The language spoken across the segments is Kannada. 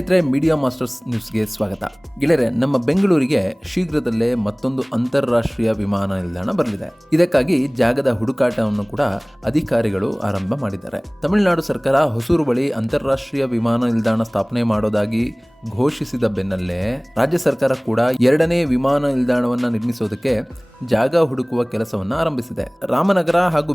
ಸ್ನೇಹಿತರೆ ಮೀಡಿಯಾ ಮಾಸ್ಟರ್ಸ್ ನ್ಯೂಸ್ಗೆ ಸ್ವಾಗತ. ಗೆಳೆಯರೆ, ನಮ್ಮ ಬೆಂಗಳೂರಿಗೆ ಶೀಘ್ರದಲ್ಲೇ ಮತ್ತೊಂದು ಅಂತಾರಾಷ್ಟ್ರೀಯ ವಿಮಾನ ನಿಲ್ದಾಣ ಬರಲಿದೆ. ಇದಕ್ಕಾಗಿ ಜಾಗದ ಹುಡುಕಾಟವನ್ನು ಕೂಡ ಅಧಿಕಾರಿಗಳು ಆರಂಭ ಮಾಡಿದ್ದಾರೆ. ತಮಿಳುನಾಡು ಸರ್ಕಾರ ಹೊಸೂರು ಬಳಿ ಅಂತಾರಾಷ್ಟ್ರೀಯ ವಿಮಾನ ನಿಲ್ದಾಣ ಸ್ಥಾಪನೆ ಮಾಡೋದಾಗಿ ಘೋಷಿಸಿದ ಬೆನ್ನಲ್ಲೇ ರಾಜ್ಯ ಸರ್ಕಾರ ಕೂಡ ಎರಡನೇ ವಿಮಾನ ನಿಲ್ದಾಣವನ್ನು ನಿರ್ಮಿಸೋದಕ್ಕೆ ಜಾಗ ಹುಡುಕುವ ಕೆಲಸವನ್ನು ಆರಂಭಿಸಿದೆ. ರಾಮನಗರ ಹಾಗೂ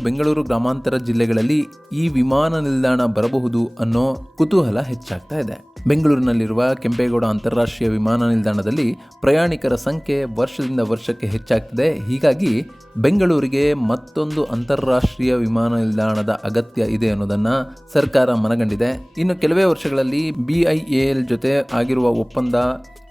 ಬೆಂಗಳೂರು ಗ್ರಾಮಾಂತರ ಜಿಲ್ಲೆಗಳಲ್ಲಿ ಈ ವಿಮಾನ ನಿಲ್ದಾಣ ಬರಬಹುದು ಅನ್ನೋ ಕುತೂಹಲ ಹೆಚ್ಚಾಗ್ತಾ ಇದೆ. ಬೆಂಗಳೂರಿನಲ್ಲಿರುವ ಕೆಂಪೇಗೌಡ ಅಂತಾರಾಷ್ಟ್ರೀಯ ವಿಮಾನ ನಿಲ್ದಾಣದಲ್ಲಿ ಪ್ರಯಾಣಿಕರ ಸಂಖ್ಯೆ ವರ್ಷದಿಂದ ವರ್ಷಕ್ಕೆ ಹೆಚ್ಚಾಗ್ತಿದೆ. ಹೀಗಾಗಿ ಬೆಂಗಳೂರಿಗೆ ಮತ್ತೊಂದು ಅಂತಾರಾಷ್ಟ್ರೀಯ ವಿಮಾನ ನಿಲ್ದಾಣದ ಅಗತ್ಯ ಇದೆ ಅನ್ನೋದನ್ನ ಸರ್ಕಾರ ಮನಗಂಡಿದೆ. ಇನ್ನು ಕೆಲವೇ ವರ್ಷಗಳಲ್ಲಿ ಬಿಐಎಎಲ್ ಜೊತೆ ಆಗಿರುವ ಒಪ್ಪಂದ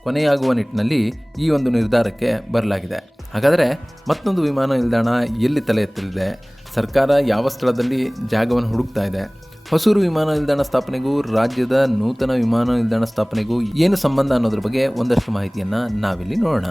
ಕೊನೆಯಾಗುವ ನಿಟ್ಟಿನಲ್ಲಿ ಈ ಒಂದು ನಿರ್ಧಾರಕ್ಕೆ ಬರಲಾಗಿದೆ. ಹಾಗಾದರೆ ಮತ್ತೊಂದು ವಿಮಾನ ನಿಲ್ದಾಣ ಎಲ್ಲಿ ತಲೆ ಎತ್ತಲಿದೆ? ಸರ್ಕಾರ ಯಾವ ಸ್ಥಳದಲ್ಲಿ ಜಾಗವನ್ನು ಹುಡುಕ್ತಾ ಇದೆ? ಹೊಸೂರು ವಿಮಾನ ನಿಲ್ದಾಣ ಸ್ಥಾಪನೆಗೂ ರಾಜ್ಯದ ನೂತನ ವಿಮಾನ ನಿಲ್ದಾಣ ಸ್ಥಾಪನೆಗೂ ಏನು ಸಂಬಂಧ ಅನ್ನೋದ್ರ ಬಗ್ಗೆ ಒಂದಷ್ಟು ಮಾಹಿತಿಯನ್ನು ನಾವಿಲ್ಲಿ ನೋಡೋಣ.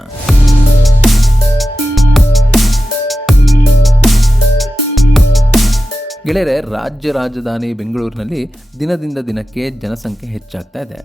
ಗೆಳೆಯರೆ, ರಾಜ್ಯ ರಾಜಧಾನಿ ಬೆಂಗಳೂರಿನಲ್ಲಿ ದಿನದಿಂದ ದಿನಕ್ಕೆ ಜನಸಂಖ್ಯೆ ಹೆಚ್ಚಾಗ್ತಾ ಇದೆ.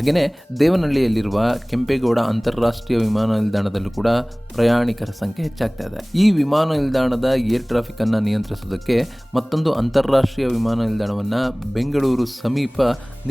ಹಾಗೆಯೇ ದೇವನಹಳ್ಳಿಯಲ್ಲಿರುವ ಕೆಂಪೇಗೌಡ ಅಂತಾರಾಷ್ಟ್ರೀಯ ವಿಮಾನ ನಿಲ್ದಾಣದಲ್ಲೂ ಕೂಡ ಪ್ರಯಾಣಿಕರ ಸಂಖ್ಯೆ ಹೆಚ್ಚಾಗ್ತಾ ಇದೆ. ಈ ವಿಮಾನ ನಿಲ್ದಾಣದ ಏರ್ ಟ್ರಾಫಿಕ್ ಅನ್ನು ನಿಯಂತ್ರಿಸೋದಕ್ಕೆ ಮತ್ತೊಂದು ಅಂತಾರಾಷ್ಟ್ರೀಯ ವಿಮಾನ ನಿಲ್ದಾಣವನ್ನು ಬೆಂಗಳೂರು ಸಮೀಪ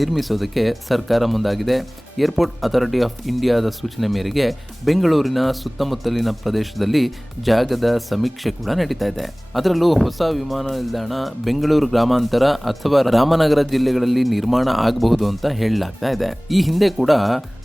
ನಿರ್ಮಿಸೋದಕ್ಕೆ ಸರ್ಕಾರ ಮುಂದಾಗಿದೆ. ಏರ್ಪೋರ್ಟ್ ಅಥಾರಿಟಿ ಆಫ್ ಇಂಡಿಯಾದ ಸೂಚನೆ ಮೇರೆಗೆ ಬೆಂಗಳೂರಿನ ಸುತ್ತಮುತ್ತಲಿನ ಪ್ರದೇಶದಲ್ಲಿ ಜಾಗದ ಸಮೀಕ್ಷೆ ಕೂಡ ನಡೀತಾ ಇದೆ. ಅದರಲ್ಲೂ ಹೊಸ ವಿಮಾನ ನಿಲ್ದಾಣ ಬೆಂಗಳೂರು ಗ್ರಾಮಾಂತರ ಅಥವಾ ರಾಮನಗರ ಜಿಲ್ಲೆಗಳಲ್ಲಿ ನಿರ್ಮಾಣ ಆಗಬಹುದು ಅಂತ ಹೇಳಲಾಗ್ತಾ ಇದೆ. ಹಿಂದೆ ಕೂಡ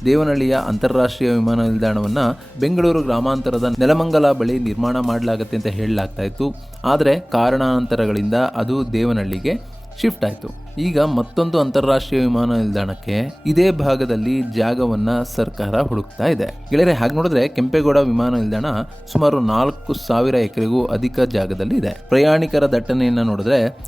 ದೇವನಹಳ್ಳಿಯ ಅಂತಾರಾಷ್ಟ್ರೀಯ ವಿಮಾನ ನಿಲ್ದಾಣವನ್ನು ಬೆಂಗಳೂರು ಗ್ರಾಮಾಂತರದ ನೆಲಮಂಗಲ ಬಳಿ ನಿರ್ಮಾಣ ಮಾಡಲಾಗತ್ತೆ ಅಂತ ಹೇಳಲಾಗ್ತಾ ಇತ್ತು. ಆದರೆ ಕಾರಣಾಂತರಗಳಿಂದ ಅದು ದೇವನಹಳ್ಳಿಗೆ ಶಿಫ್ಟ್ ಆಯಿತು. ಈಗ ಮತ್ತೊಂದು ಅಂತಾರಾಷ್ಟ್ರೀಯ ವಿಮಾನ ನಿಲ್ದಾಣಕ್ಕೆ ಇದೇ ಭಾಗದಲ್ಲಿ ಜಾಗವನ್ನ ಸರ್ಕಾರ ಹುಡುಕ್ತಾ ಇದೆ. ಗೆಳೆಯರೆ, ಹಾಗೆ ನೋಡಿದ್ರೆ ಕೆಂಪೇಗೌಡ ವಿಮಾನ ನಿಲ್ದಾಣ ಸುಮಾರು ನಾಲ್ಕು ಸಾವಿರ ಎಕರೆಗೂ ಅಧಿಕ ಜಾಗದಲ್ಲಿ ಇದೆ. ಪ್ರಯಾಣಿಕರ ದಟ್ಟಣೆಯನ್ನ ನೋಡಿದ್ರೆ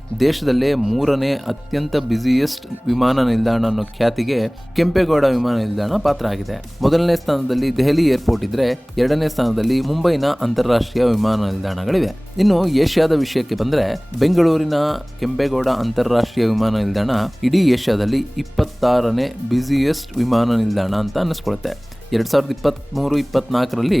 ದೇಶದಲ್ಲೇ ಮೂರನೇ ಅತ್ಯಂತ ಬ್ಯುಸಿಯೆಸ್ಟ್ ವಿಮಾನ ನಿಲ್ದಾಣ ಅನ್ನೋ ಖ್ಯಾತಿಗೆ ಕೆಂಪೇಗೌಡ ವಿಮಾನ ನಿಲ್ದಾಣ ಪಾತ್ರ ಆಗಿದೆ. ಮೊದಲನೇ ಸ್ಥಾನದಲ್ಲಿ ದೆಹಲಿ ಏರ್ಪೋರ್ಟ್ ಇದ್ರೆ ಎರಡನೇ ಸ್ಥಾನದಲ್ಲಿ ಮುಂಬೈನ ಅಂತಾರಾಷ್ಟ್ರೀಯ ವಿಮಾನ ನಿಲ್ದಾಣಗಳಿವೆ. ಇನ್ನು ಏಷ್ಯಾದ ವಿಷಯಕ್ಕೆ ಬಂದ್ರೆ ಬೆಂಗಳೂರಿನ ಕೆಂಪೇಗೌಡ ಅಂತಾರಾಷ್ಟ್ರೀಯ ವಿಮಾನ ನಿಲ್ದಾಣ ಇಡೀ ಏಷ್ಯಾದಲ್ಲಿ ಇಪ್ಪತ್ತಾರನೇ ಬ್ಯುಸಿಯೆಸ್ಟ್ ವಿಮಾನ ನಿಲ್ದಾಣ ಅಂತ ಅನ್ನಿಸ್ಕೊಳುತ್ತೆ. ಎರಡು ಸಾವಿರದ ಇಪ್ಪತ್ತ್ಮೂರು ಇಪ್ಪತ್ನಾಲ್ಕರಲ್ಲಿ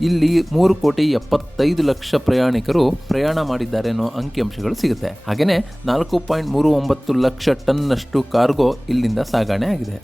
ಇಲ್ಲಿ ಮೂರು ಕೋಟಿ ಎಪ್ಪತ್ತೈದು ಲಕ್ಷ ಪ್ರಯಾಣಿಕರು ಪ್ರಯಾಣ ಮಾಡಿದ್ದಾರೆ ಅನ್ನೋ ಅಂಕಿಅಂಶಗಳು ಸಿಗುತ್ತೆ. ಹಾಗೆಯೇ ನಾಲ್ಕು ಪಾಯಿಂಟ್ ಮೂರು ಒಂಬತ್ತು ಲಕ್ಷ ಟನ್ನಷ್ಟು ಕಾರ್ಗೋ ಇಲ್ಲಿಂದ ಸಾಗಣೆ ಆಗಿದೆ.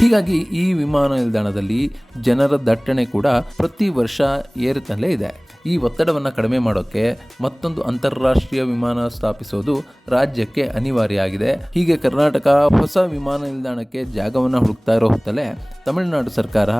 ಹೀಗಾಗಿ ಈ ವಿಮಾನ ನಿಲ್ದಾಣದಲ್ಲಿ ಜನರ ದಟ್ಟಣೆ ಕೂಡ ಪ್ರತಿ ವರ್ಷ ಏರುತ್ತಲೇ ಇದೆ. ಈ ಒತ್ತಡವನ್ನು ಕಡಿಮೆ ಮಾಡೋಕ್ಕೆ ಮತ್ತೊಂದು ಅಂತಾರಾಷ್ಟ್ರೀಯ ವಿಮಾನ ಸ್ಥಾಪಿಸೋದು ರಾಜ್ಯಕ್ಕೆ ಅನಿವಾರ್ಯ ಆಗಿದೆ ಹೀಗೆ ಕರ್ನಾಟಕ ಹೊಸ ವಿಮಾನ ನಿಲ್ದಾಣಕ್ಕೆ ಜಾಗವನ್ನು ಹುಡುಕ್ತಾ ಇರೋ ಹೊತ್ತಲೇ ತಮಿಳುನಾಡು ಸರ್ಕಾರ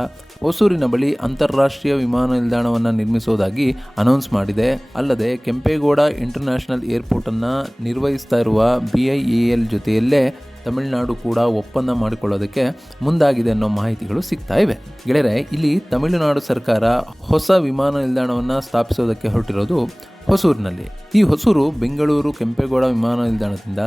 ಹೊಸೂರಿನ ಬಳಿ ಅಂತಾರಾಷ್ಟ್ರೀಯ ವಿಮಾನ ನಿಲ್ದಾಣವನ್ನು ನಿರ್ಮಿಸೋದಾಗಿ ಅನೌನ್ಸ್ ಮಾಡಿದೆ. ಅಲ್ಲದೆ ಕೆಂಪೇಗೌಡ ಇಂಟರ್ನ್ಯಾಷನಲ್ ಏರ್ಪೋರ್ಟನ್ನು ನಿರ್ವಹಿಸ್ತಾ ಇರುವ ಬಿ ಜೊತೆಯಲ್ಲೇ ತಮಿಳುನಾಡು ಕೂಡ ಒಪ್ಪಂದ ಮಾಡಿಕೊಳ್ಳೋದಕ್ಕೆ ಮುಂದಾಗಿದೆ ಅನ್ನೋ ಮಾಹಿತಿಗಳು ಸಿಗ್ತಾ ಇವೆ. ಗೆಳೆಯರೆ, ಇಲ್ಲಿ ತಮಿಳುನಾಡು ಸರ್ಕಾರ ಹೊಸ ವಿಮಾನ ನಿಲ್ದಾಣವನ್ನು ಸ್ಥಾಪಿಸೋದಕ್ಕೆ ಹೊರಟಿರೋದು ಹೊಸೂರಿನಲ್ಲಿ. ಈ ಹೊಸೂರು ಬೆಂಗಳೂರು ಕೆಂಪೇಗೌಡ ವಿಮಾನ ನಿಲ್ದಾಣದಿಂದ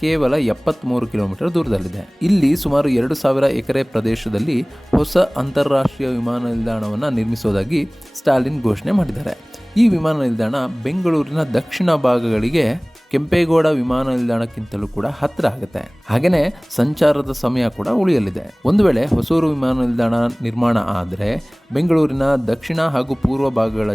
ಕೇವಲ ಎಪ್ಪತ್ತ್ಮೂರು ಕಿಲೋಮೀಟರ್ ದೂರದಲ್ಲಿದೆ. ಇಲ್ಲಿ ಸುಮಾರು ಎರಡು ಸಾವಿರ ಎಕರೆ ಪ್ರದೇಶದಲ್ಲಿ ಹೊಸ ಅಂತಾರಾಷ್ಟ್ರೀಯ ವಿಮಾನ ನಿಲ್ದಾಣವನ್ನು ನಿರ್ಮಿಸೋದಾಗಿ ಸ್ಟಾಲಿನ್ ಘೋಷಣೆ ಮಾಡಿದ್ದಾರೆ. ಈ ವಿಮಾನ ನಿಲ್ದಾಣ ಬೆಂಗಳೂರಿನ ದಕ್ಷಿಣ ಭಾಗಗಳಿಗೆ ಕೆಂಪೇಗೌಡ ವಿಮಾನ ನಿಲ್ದಾಣಕ್ಕಿಂತಲೂ ಕೂಡ ಹತ್ತಿರ ಆಗುತ್ತೆ. ಹಾಗೆಯೇ ಸಂಚಾರದ ಸಮಯ ಕೂಡ ಉಳಿಯಲಿದೆ. ಒಂದು ವೇಳೆ ಹೊಸೂರು ವಿಮಾನ ನಿಲ್ದಾಣ ನಿರ್ಮಾಣ ಆದರೆ ಬೆಂಗಳೂರಿನ ದಕ್ಷಿಣ ಹಾಗೂ ಪೂರ್ವ ಭಾಗಗಳ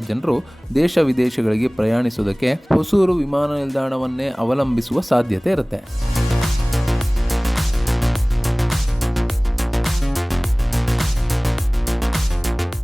ಜನರು ದೇಶ ವಿದೇಶಗಳಿಗೆ ಪ್ರಯಾಣಿಸುವುದಕ್ಕೆ ಹೊಸೂರು ವಿಮಾನ ನಿಲ್ದಾಣವನ್ನೇ ಅವಲಂಬಿಸುವ ಸಾಧ್ಯತೆ ಇರುತ್ತೆ.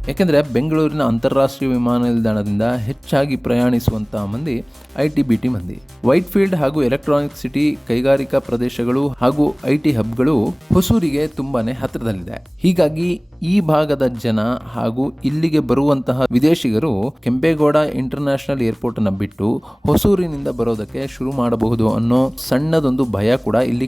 ಯಾಕೆಂದರೆ ಬೆಂಗಳೂರಿನ ಅಂತಾರಾಷ್ಟ್ರೀಯ ವಿಮಾನ ನಿಲ್ದಾಣದಿಂದ ಹೆಚ್ಚಾಗಿ ಪ್ರಯಾಣಿಸುವಂತಹ ಮಂದಿ ಐ ಟಿ ಬಿ ಟಿ ಮಂದಿ. ವೈಟ್ ಫೀಲ್ಡ್ ಹಾಗೂ ಎಲೆಕ್ಟ್ರಾನಿಕ್ ಸಿಟಿ ಕೈಗಾರಿಕಾ ಪ್ರದೇಶಗಳು ಹಾಗೂ ಐ ಟಿ ಹಬ್ಗಳು ಹೊಸೂರಿಗೆ ತುಂಬಾನೇ ಹತ್ತಿರದಲ್ಲಿದೆ. ಹೀಗಾಗಿ ಈ ಭಾಗದ ಜನ ಹಾಗೂ ಇಲ್ಲಿಗೆ ಬರುವಂತಹ ವಿದೇಶಿಗರು ಕೆಂಪೇಗೌಡ ಇಂಟರ್ನ್ಯಾಷನಲ್ ಏರ್ಪೋರ್ಟ್ ಅನ್ನು ಬಿಟ್ಟು ಹೊಸೂರಿನಿಂದ ಬರೋದಕ್ಕೆ ಶುರು ಮಾಡಬಹುದು ಅನ್ನೋ ಸಣ್ಣದೊಂದು ಭಯ ಕೂಡ ಇಲ್ಲಿ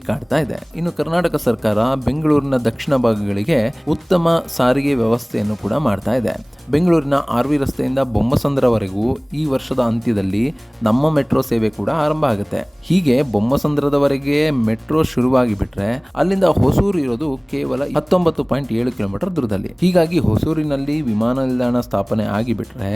ಕಾಡ್ತಾ ಇದೆ. ಇನ್ನು ಕರ್ನಾಟಕ ಸರ್ಕಾರ ಬೆಂಗಳೂರಿನ ದಕ್ಷಿಣ ಭಾಗಗಳಿಗೆ ಉತ್ತಮ ಸಾರಿಗೆ ವ್ಯವಸ್ಥೆಯನ್ನು ಕೂಡ ಮಾಡ್ತಾ ಇದೆ. ಬೆಂಗಳೂರಿನ ಆರ್ ವಿ ರಸ್ತೆಯಿಂದ ಬೊಮ್ಮಸಂದ್ರವರೆಗೂ ಈ ವರ್ಷದ ಅಂತ್ಯದಲ್ಲಿ ನಮ್ಮ ಮೆಟ್ರೋ ಸೇವೆ ಕೂಡ ಆರಂಭ ಆಗುತ್ತೆ. ಹೀಗೆ ಬೊಮ್ಮಸಂದ್ರದವರೆಗೆ ಮೆಟ್ರೋ ಶುರುವಾಗಿ ಬಿಟ್ರೆ ಅಲ್ಲಿಂದ ಹೊಸೂರು ಇರೋದು ಕೇವಲ ಹತ್ತೊಂಬತ್ತು ಪಾಯಿಂಟ್ ಏಳು ಕಿಲೋಮೀಟರ್ ಸಮುದ್ರದಲ್ಲಿ ಹೀಗಾಗಿ ಹೊಸೂರಿನಲ್ಲಿ ವಿಮಾನ ನಿಲ್ದಾಣ ಸ್ಥಾಪನೆ ಆಗಿಬಿಟ್ರೆ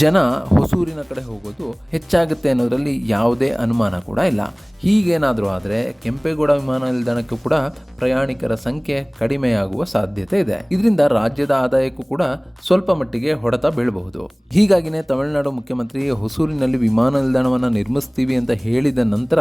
ಜನ ಹೊಸೂರಿನ ಕಡೆ ಹೋಗೋದು ಹೆಚ್ಚಾಗುತ್ತೆ ಅನ್ನೋದರಲ್ಲಿ ಯಾವುದೇ ಅನುಮಾನ ಕೂಡ ಇಲ್ಲ. ಹೀಗೇನಾದರೂ ಆದರೆ ಕೆಂಪೇಗೌಡ ವಿಮಾನ ನಿಲ್ದಾಣಕ್ಕೂ ಕೂಡ ಪ್ರಯಾಣಿಕರ ಸಂಖ್ಯೆ ಕಡಿಮೆಯಾಗುವ ಸಾಧ್ಯತೆ ಇದೆ. ಇದರಿಂದ ರಾಜ್ಯದ ಆದಾಯಕ್ಕೂ ಕೂಡ ಸ್ವಲ್ಪ ಮಟ್ಟಿಗೆ ಹೊಡೆತ ಬೀಳಬಹುದು. ಹೀಗಾಗಿನೇ ತಮಿಳುನಾಡು ಮುಖ್ಯಮಂತ್ರಿ ಹೊಸೂರಿನಲ್ಲಿ ವಿಮಾನ ನಿಲ್ದಾಣವನ್ನು ನಿರ್ಮಿಸ್ತೀವಿ ಅಂತ ಹೇಳಿದ ನಂತರ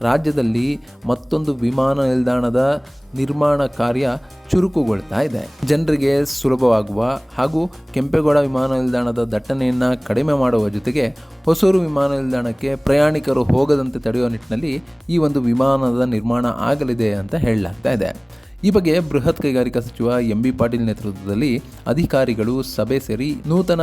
ರಾಜ್ಯದಲ್ಲಿ ಮತ್ತೊಂದು ವಿಮಾನ ನಿಲ್ದಾಣದ ನಿರ್ಮಾಣ ಕಾರ್ಯ ಚುರುಕುಗೊಳ್ತಾ ಇದೆ. ಜನರಿಗೆ ಸುಲಭವಾಗುವ ಹಾಗೂ ಕೆಂಪೇಗೌಡ ವಿಮಾನ ನಿಲ್ದಾಣದ ದಟ್ಟಣೆಯನ್ನು ಕಡಿಮೆ ಮಾಡುವ ಜೊತೆಗೆ ಹೊಸೂರು ವಿಮಾನ ನಿಲ್ದಾಣಕ್ಕೆ ಪ್ರಯಾಣಿಕರು ಹೋಗದಂತೆ ತಡೆಯುವ ನಿಟ್ಟಿನಲ್ಲಿ ಈ ಒಂದು ವಿಮಾನದ ನಿರ್ಮಾಣ ಆಗಲಿದೆ ಅಂತ ಹೇಳಲಾಗ್ತಾ ಇದೆ. ಈ ಬಗ್ಗೆ ಬೃಹತ್ ಕೈಗಾರಿಕಾ ಸಚಿವ ಎಂ ಬಿ ಪಾಟೀಲ್ ನೇತೃತ್ವದಲ್ಲಿ ಅಧಿಕಾರಿಗಳು ಸಭೆ ಸೇರಿ ನೂತನ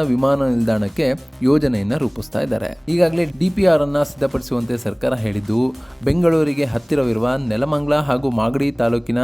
ವಿಮಾನ ನಿಲ್ದಾಣಕ್ಕೆ ಯೋಜನೆಯನ್ನು ರೂಪಿಸ್ತಾ ಇದ್ದಾರೆ. ಈಗಾಗಲೇ ಡಿಪಿಆರ್ ಅನ್ನ ಸಿದ್ಧಪಡಿಸುವಂತೆ ಸರ್ಕಾರ ಹೇಳಿದ್ದು, ಬೆಂಗಳೂರಿಗೆ ಹತ್ತಿರವಿರುವ ನೆಲಮಂಗ್ಲ ಹಾಗೂ ಮಾಗಡಿ ತಾಲೂಕಿನ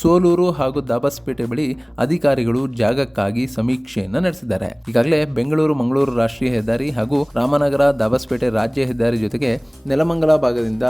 ಸೋಲೂರು ಹಾಗೂ ದಾಬಸ್ಪೇಟೆ ಬಳಿ ಅಧಿಕಾರಿಗಳು ಜಾಗಕ್ಕಾಗಿ ಸಮೀಕ್ಷೆಯನ್ನು ನಡೆಸಿದ್ದಾರೆ. ಈಗಾಗಲೇ ಬೆಂಗಳೂರು, ಮಂಗಳೂರು ರಾಷ್ಟ್ರೀಯ ಹೆದ್ದಾರಿ ಹಾಗೂ ರಾಮನಗರ, ದಾಬಸ್ಪೇಟೆ ರಾಜ್ಯ ಹೆದ್ದಾರಿ ಜೊತೆಗೆ ನೆಲಮಂಗಲ ಭಾಗದಿಂದ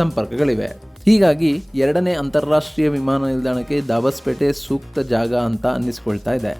ಸಂಪರ್ಕಗಳಿವೆ. ಹೀಗಾಗಿ ಎರಡನೇ ಅಂತಾರಾಷ್ಟ್ರೀಯ ವಿಮಾನ ನಿಲ್ದಾಣಕ್ಕೆ ದಾಬಸ್ಪೇಟೆ ಸೂಕ್ತ ಜಾಗ ಅಂತ ಅನ್ನಿಸ್ಕೊಳ್ತಾ ಇದೆ.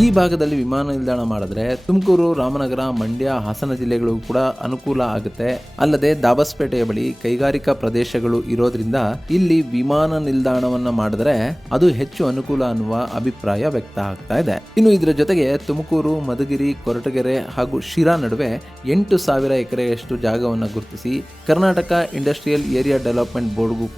ಈ ಭಾಗದಲ್ಲಿ ವಿಮಾನ ನಿಲ್ದಾಣ ಮಾಡಿದ್ರೆ ತುಮಕೂರು, ರಾಮನಗರ, ಮಂಡ್ಯ, ಹಾಸನ ಜಿಲ್ಲೆಗಳು ಕೂಡ ಅನುಕೂಲ ಆಗುತ್ತೆ. ಅಲ್ಲದೆ ದಾಬಸ್ಪೇಟೆಯ ಬಳಿ ಕೈಗಾರಿಕಾ ಪ್ರದೇಶಗಳು ಇರೋದ್ರಿಂದ ಇಲ್ಲಿ ವಿಮಾನ ನಿಲ್ದಾಣವನ್ನ ಮಾಡಿದ್ರೆ ಅದು ಹೆಚ್ಚು ಅನುಕೂಲ ಅನ್ನುವ ಅಭಿಪ್ರಾಯ ವ್ಯಕ್ತ ಆಗ್ತಾ ಇದೆ. ಇನ್ನು ಇದರ ಜೊತೆಗೆ ತುಮಕೂರು, ಮಧುಗಿರಿ, ಕೊರಟಗೆರೆ ಹಾಗೂ ಶಿರಾ ನಡುವೆ ಎಂಟು ಸಾವಿರ ಎಕರೆಯಷ್ಟು ಜಾಗವನ್ನು ಗುರುತಿಸಿ ಕರ್ನಾಟಕ ಇಂಡಸ್ಟ್ರಿಯಲ್ ಏರಿಯಾ ಡೆವಲಪ್ಮೆಂಟ್ ಬೋರ್ಡ್ಗೂ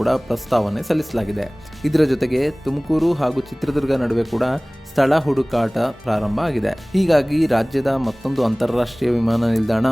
ಕೂಡ ಪ್ರಸ್ತಾವನೆ ಸಲ್ಲಿಸಲಾಗಿದೆ. ಇದರ ಜೊತೆಗೆ ತುಮಕೂರು ಹಾಗೂ ಚಿತ್ರದುರ್ಗ ನಡುವೆ ಕೂಡ ಸ್ಥಳ ಹುಡುಕಾಟ ಪ್ರಾರಂಭ ಆಗಿದೆ. ಹೀಗಾಗಿ ರಾಜ್ಯದ ಮತ್ತೊಂದು ಅಂತಾರಾಷ್ಟ್ರೀಯ ವಿಮಾನ ನಿಲ್ದಾಣ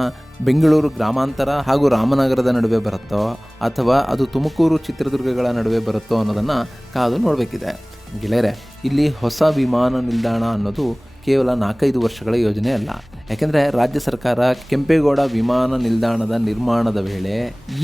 ಬೆಂಗಳೂರು ಗ್ರಾಮಾಂತರ ಹಾಗೂ ರಾಮನಗರದ ನಡುವೆ ಬರುತ್ತೋ ಅಥವಾ ಅದು ತುಮಕೂರು ಚಿತ್ರದುರ್ಗಗಳ ನಡುವೆ ಬರುತ್ತೋ ಅನ್ನೋದನ್ನು ಕಾದು ನೋಡಬೇಕಿದೆ. ಗೆಳೆಯರೆ, ಇಲ್ಲಿ ಹೊಸ ವಿಮಾನ ನಿಲ್ದಾಣ ಅನ್ನೋದು ಕೇವಲ ನಾಲ್ಕೈದು ವರ್ಷಗಳ ಯೋಜನೆ ಅಲ್ಲ. ಯಾಕೆಂದರೆ ರಾಜ್ಯ ಸರ್ಕಾರ ಕೆಂಪೇಗೌಡ ವಿಮಾನ ನಿಲ್ದಾಣದ ನಿರ್ಮಾಣದ ವೇಳೆ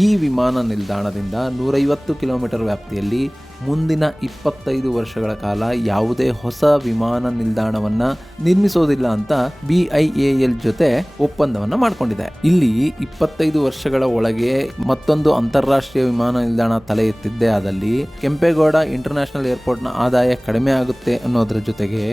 ಈ ವಿಮಾನ ನಿಲ್ದಾಣದಿಂದ ನೂರೈವತ್ತು ಕಿಲೋಮೀಟರ್ ವ್ಯಾಪ್ತಿಯಲ್ಲಿ ಮುಂದಿನ ಇಪ್ಪತ್ತೈದು ವರ್ಷಗಳ ಕಾಲ ಯಾವುದೇ ಹೊಸ ವಿಮಾನ ನಿಲ್ದಾಣವನ್ನು ನಿರ್ಮಿಸೋದಿಲ್ಲ ಅಂತ ಬಿ ಐ ಎ ಎಲ್ ಜೊತೆ ಒಪ್ಪಂದವನ್ನ ಮಾಡಿಕೊಂಡಿದೆ. ಇಲ್ಲಿ ಇಪ್ಪತ್ತೈದು ವರ್ಷಗಳ ಒಳಗೆ ಮತ್ತೊಂದು ಅಂತಾರಾಷ್ಟ್ರೀಯ ವಿಮಾನ ನಿಲ್ದಾಣ ತಲೆ ಎತ್ತಿದ್ದೇ ಆದಲ್ಲಿ ಕೆಂಪೇಗೌಡ ಇಂಟರ್ನ್ಯಾಷನಲ್ ಏರ್ಪೋರ್ಟ್ನ ಆದಾಯ ಕಡಿಮೆ ಆಗುತ್ತೆ ಅನ್ನೋದ್ರ ಜೊತೆಗೆ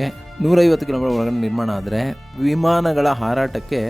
ನೂರೈವತ್ತು ಕಿಲೋಮೀಟರ್ ಒಳಗಡೆ ನಿರ್ಮಾಣ ಆದರೆ ವಿಮಾನಗಳ ಹಾರಾಟಕ್ಕೆ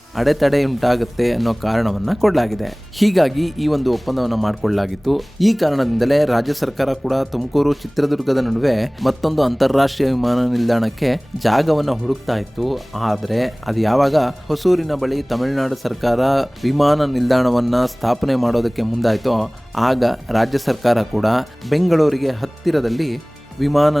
ಅಡೆತಡೆ ಉಂಟಾಗುತ್ತೆ ಅನ್ನೋ ಕಾರಣವನ್ನ ಕೊಡಲಾಗಿದೆ. ಹೀಗಾಗಿ ಈ ಒಂದು ಒಪ್ಪಂದವನ್ನು ಮಾಡಿಕೊಳ್ಳಲಾಗಿತ್ತು. ಈ ಕಾರಣದಿಂದಲೇ ರಾಜ್ಯ ಸರ್ಕಾರ ಕೂಡ ತುಮಕೂರು, ಚಿತ್ರದುರ್ಗದ ನಡುವೆ ಮತ್ತೊಂದು ಅಂತಾರಾಷ್ಟ್ರೀಯ ವಿಮಾನ ನಿಲ್ದಾಣಕ್ಕೆ ಜಾಗವನ್ನು ಹುಡುಕ್ತಾ ಇತ್ತು. ಆದರೆ ಅದು ಯಾವಾಗ ಹೊಸೂರಿನ ಬಳಿ ತಮಿಳುನಾಡು ಸರ್ಕಾರ ವಿಮಾನ ನಿಲ್ದಾಣವನ್ನ ಸ್ಥಾಪನೆ ಮಾಡೋದಕ್ಕೆ ಮುಂದಾಯಿತೋ, ಆಗ ರಾಜ್ಯ ಸರ್ಕಾರ ಕೂಡ ಬೆಂಗಳೂರಿಗೆ ಹತ್ತಿರದಲ್ಲಿ ವಿಮಾನ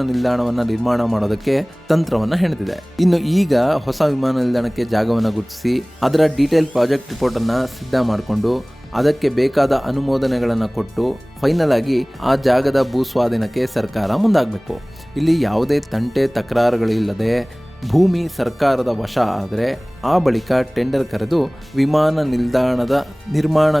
ನಿಲ್ದಾಣವನ್ನು ನಿರ್ಮಾಣ ಮಾಡೋದಕ್ಕೆ ತಂತ್ರವನ್ನು ಹೆಣೆದಿದೆ. ಇನ್ನು ಈಗ ಹೊಸ ವಿಮಾನ ನಿಲ್ದಾಣಕ್ಕೆ ಜಾಗವನ್ನು ಗುರುತಿಸಿ, ಅದರ ಡೀಟೇಲ್ ಪ್ರಾಜೆಕ್ಟ್ ರಿಪೋರ್ಟನ್ನು ಸಿದ್ಧ ಮಾಡಿಕೊಂಡು, ಅದಕ್ಕೆ ಬೇಕಾದ ಅನುಮೋದನೆಗಳನ್ನು ಕೊಟ್ಟು, ಫೈನಲ್ ಆಗಿ ಆ ಜಾಗದ ಭೂಸ್ವಾಧೀನಕ್ಕೆ ಸರ್ಕಾರ ಮುಂದಾಗಬೇಕು. ಇಲ್ಲಿ ಯಾವುದೇ ತಂಟೆ ತಕರಾರುಗಳಿಲ್ಲದೆ ಭೂಮಿ ಸರ್ಕಾರದ ವಶ ಆದರೆ ಆ ಬಳಿಕ ಟೆಂಡರ್ ಕರೆದು ವಿಮಾನ ನಿಲ್ದಾಣದ ನಿರ್ಮಾಣ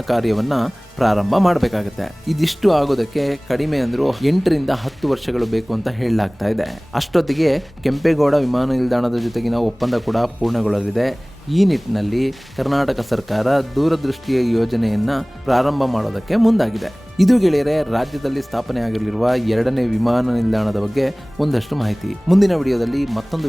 ಕಾರ್ಯವನ್ನು ಪ್ರಾರಂಭ ಮಾಡಬೇಕಾಗುತ್ತೆ. ಇದಿಷ್ಟು ಆಗೋದಕ್ಕೆ ಕಡಿಮೆ ಅಂದರೂ ಎಂಟರಿಂದ ಹತ್ತು ವರ್ಷಗಳು ಬೇಕು ಅಂತ ಹೇಳಲಾಗ್ತಾ ಇದೆ. ಅಷ್ಟೊತ್ತಿಗೆ ಕೆಂಪೇಗೌಡ ವಿಮಾನ ನಿಲ್ದಾಣದ ಜೊತೆಗಿನ ಒಪ್ಪಂದ ಕೂಡ ಪೂರ್ಣಗೊಳ್ಳಲಿದೆ. ಈ ನಿಟ್ಟಿನಲ್ಲಿ ಕರ್ನಾಟಕ ಸರ್ಕಾರ ದೂರದೃಷ್ಟಿಯ ಯೋಜನೆಯನ್ನ ಪ್ರಾರಂಭ ಮಾಡೋದಕ್ಕೆ ಮುಂದಾಗಿದೆ. ಇದು ಗೆಳೆಯರೆ, ರಾಜ್ಯದಲ್ಲಿ ಸ್ಥಾಪನೆ ಆಗಲಿರುವ ಎರಡನೇ ವಿಮಾನ ನಿಲ್ದಾಣದ ಬಗ್ಗೆ ಒಂದಷ್ಟು ಮಾಹಿತಿ. ಮುಂದಿನ ವಿಡಿಯೋದಲ್ಲಿ ಮತ್ತೊಂದು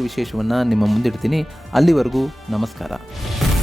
ವಿಶೇಷವನ್ನ ನಿಮ್ಮ ಮುಂದಿಡ್ತೀನಿ. ಅಲ್ಲಿವರೆಗೂ ನಮಸ್ಕಾರ. ますから。